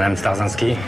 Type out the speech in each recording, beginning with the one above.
Madame. Sarah.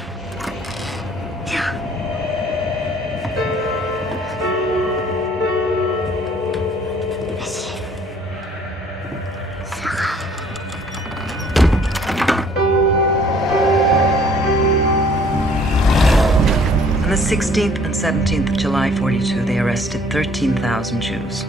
On the 16th and 17th of July 42, they arrested 13,000 Jews.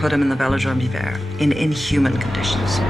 Put them in the Velodrome d'Hiver in inhuman conditions.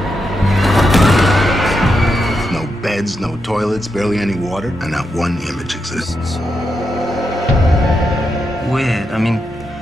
No beds, no toilets, barely any water, and not one image exists. Weird. I mean,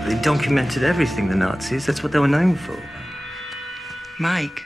they documented everything, the Nazis. That's what they were known for. Mike,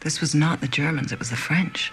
this was not the Germans, it was the French.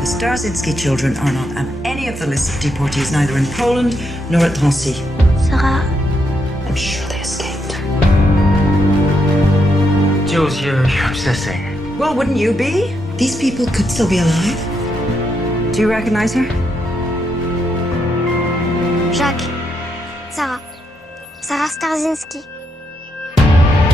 The Starzynski children are not on any of the lists of deportees, neither in Poland nor at Drancy. Sarah. I'm sure they escaped. Jules, you're, you're obsessing. Well, wouldn't you be? These people could still be alive. Do you recognize her? Jacques. Sarah. Sarah Starzynski.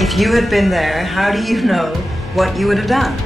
If you had been there, how do you know what you would have done?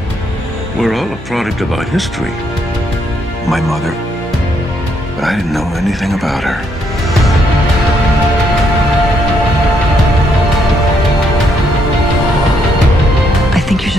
We're all a product of our history. My mother. But I didn't know anything about her.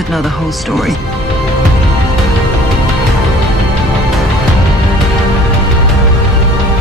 Should know the whole story.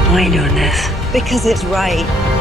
Why are you doing this? Because it's right.